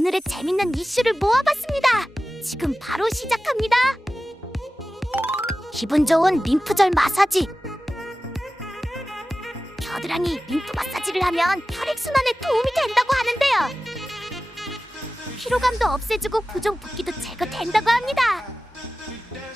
오늘의 재밌는 이슈를 모아봤습니다. 지금 바로 시작합니다. 기분 좋은 림프절 마사지. 겨드랑이 림프 마사지를 하면 혈액순환에 도움이 된다고 하는데요. 피로감도 없애주고 부종 붓기도 제거된다고 합니다.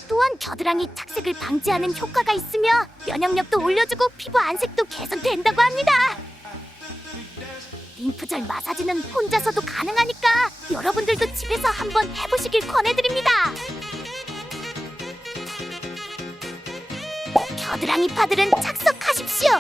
또한 겨드랑이 착색을 방지하는 효과가 있으며 면역력도 올려주고 피부 안색도 개선된다고 합니다. 림프절 마사지는 혼자서도 가능하니까 여러분들도 집에서 한번 해보시길 권해드립니다. 겨드랑이 파들은 착석하십시오.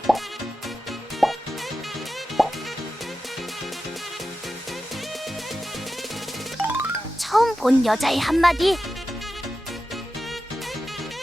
처음 본 여자의 한마디.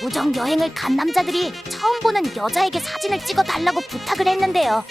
우정 여행을 간 남자들이 처음 보는 여자에게 사진을 찍어 달라고 부탁을 했는데요.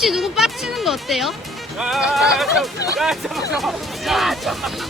혹시 누구 빠치는 거 어때요?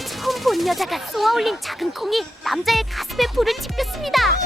처음 본 여자가 쏘아 올린 작은 콩이 남자의 가슴에 불을 지폈습니다.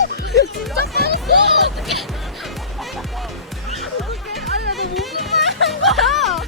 진짜 빠졌어! 어떡해! 아니, 나 너무 무슨 말 한 거야!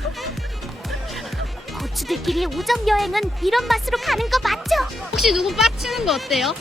고추들끼리 우정 여행은 이런 맛으로 가는 거 맞죠? 혹시 누구 빠치는 거 어때요?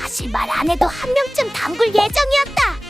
사실 말안 해도 한 명쯤 담글 예정이었다.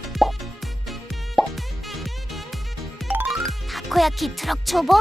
타코야키 트럭 초보?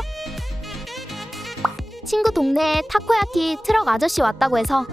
친구 동네에 타코야키 트럭 아저씨 왔다고 해서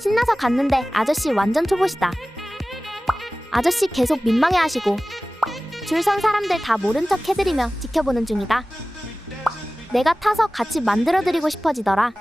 신나서 갔는데 아저씨 완전 초보시다. 아저씨 계속 민망해 하시고 줄 선 사람들 다 모른 척 해드리며 지켜보는 중이다. 내가 타서 같이 만들어드리고 싶어지더라.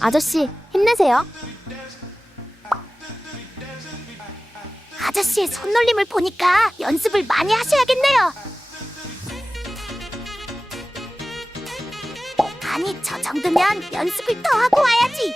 아저씨 힘내세요. 아저씨의 손놀림을 보니까 연습을 많이 하셔야겠네요. 아니 저 정도면 연습을 더 하고 와야지.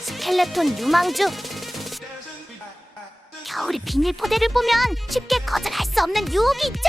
스켈레톤 유망주. 겨울이 비닐 포대를 보면 쉽게 거절할 수 없는 유혹이 있죠.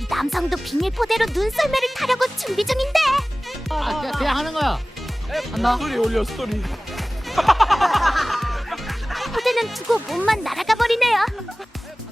이 남성도 비닐 포대로 눈썰매를 타려고 준비 중인데. 아, 그냥, 그냥 하는 거야. 한다. 스토리 올려 스토리 포대는 두고 몸만 날아가 버리네요.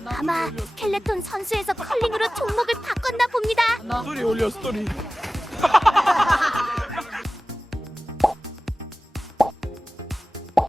아마 스켈레톤 선수에서 컬링으로 종목을 바꿨나 봅니다. 스토리 올려 스토리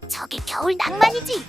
저게 겨울 낭만이지.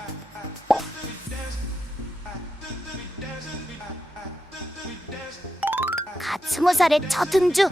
갓 스무 살의 첫 음주.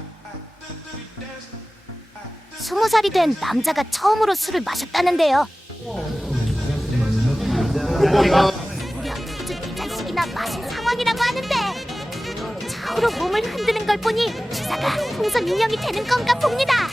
스무 살이 된 남자가 처음으로 술을 마셨다는데요. 두 대잔씩이나 마신 상황이라고 하는데 좌우로 몸을 흔드는 걸 보니 주사가 풍선 인형이 되는 건가 봅니다.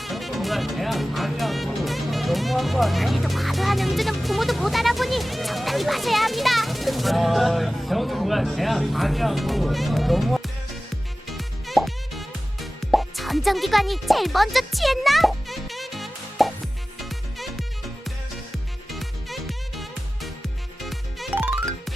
그래도 과도한 음주는 부모도 못 알아보니 적당히 마셔야 합니다. 전정기관이 제일 먼저 취했나?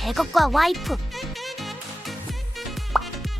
백억과 와이프.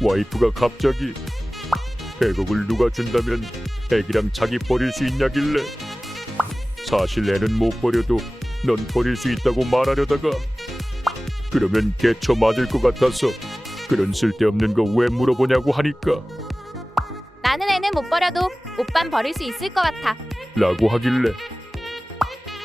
와이프가 갑자기 100억을 누가 준다면 애기랑 자기 버릴 수 있냐길래. 사실 애는 못 버려도 넌 버릴 수 있다고 말하려다가 그러면 개쳐 맞을 것 같아서 그런 쓸데없는 거 왜 물어보냐고 하니까. 나는 애는 못 버려도 오빤 버릴 수 있을 것 같아. 라고 하길래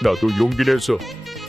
나도 용기 내서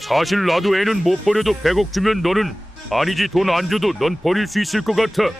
사실 나도 애는 못 버려도 100억 주면 너는 아니지 돈 안 줘도 넌 버릴 수 있을 것 같아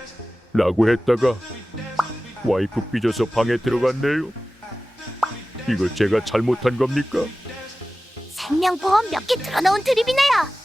라고 했다가 와이프 삐져서 방에 들어갔네요 이걸 제가 잘못한 겁니까? 생명보험 몇 개 들어놓은 드립이네요.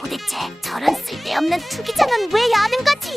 도대체 저런 쓸데없는 투기장은 왜 여는 거지?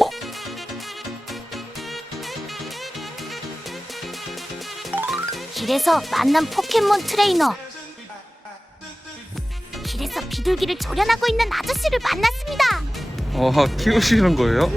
길에서 만난 포켓몬 트레이너. 길에서 비둘기를 조련하고 있는 아저씨를 만났습니다. 와 키우시는 거예요?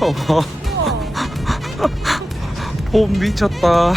와. 봄 미쳤다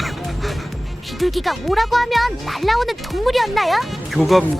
비둘기가 오라고 하면 날라오는 동물이었나요? 교감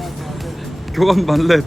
교감 말렛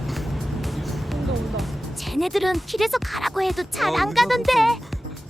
쟤네들은 길에서 가라고 해도 잘 어, 안 가던데.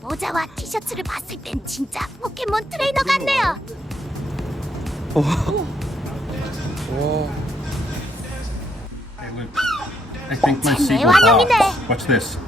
모자와 티셔츠를 봤을 땐 진짜 포켓몬 트레이너 같네요. I think my 참 seat will pop. Watch this.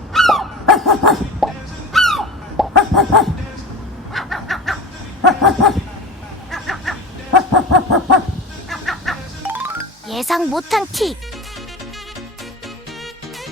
예상 못한 킥.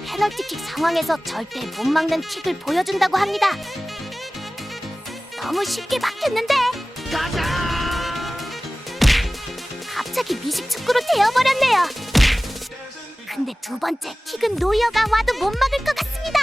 페널티킥 상황에서 절대 못 막는 킥을 보여준다고 합니다. 너무 쉽게 막혔는데. 갑자기 미식축구로 되어버렸네요. 근데 두 번째 킥은 노이어가 와도 못 막을 것 같습니다.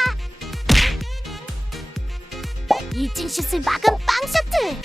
일진 슛을 막은 빵 셔틀.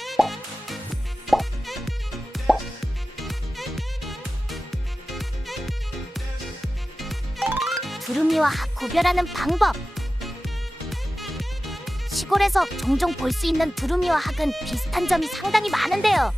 두루미와 학 구별하는 방법. 시골에서 종종 볼 수 있는 두루미와 학은 비슷한 점이 상당히 많은데요.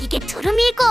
이게 두루미이고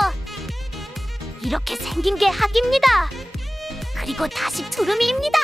이렇게 생긴 게 학입니다. 그리고 다시 두루미입니다.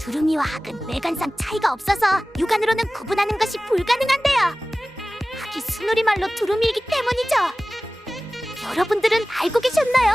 두루미와 학은 외관상 차이가 없어서 육안으로는 구분하는 것이 불가능한데요. 학이 순우리말로 두루미이기 때문이죠. 여러분들은 알고 계셨나요?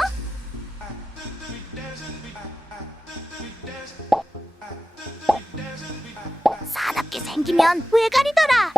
사납게 생기면 왜 가리더라?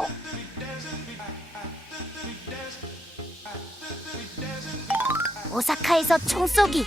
오사카에서 총쏘기.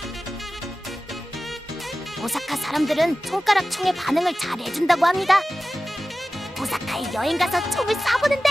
오사카 사람들은 손가락 총의 반응을 잘 해준다고 합니다. 오사카에 여행 가서 총을 쏴보는데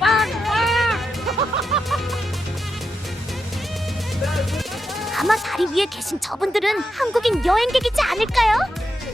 아마 다리 위에 계신 저분들은 한국인 여행객이지 않을까요?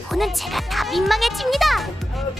보는 제가 다 민망해집니다.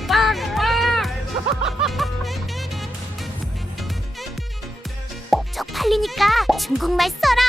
쪽팔리니까 중국말 써라.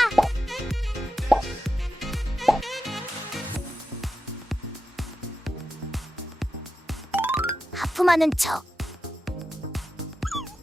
하품하는 척.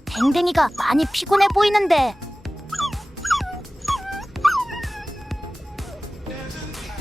댕댕이가 많이 피곤해 보이는데.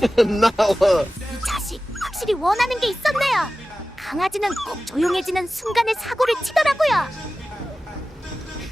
이 자식 확실히 원하는 게 있었네요. 강아지는 꼭 조용해지는 순간에 사고를 치더라고요.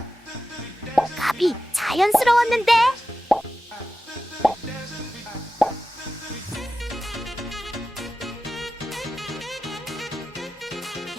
갑이 자연스러웠는데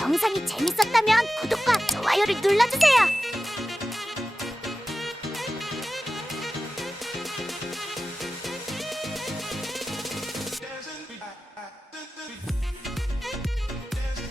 영상이 재밌었다면 구독과 좋아요를 눌러주세요.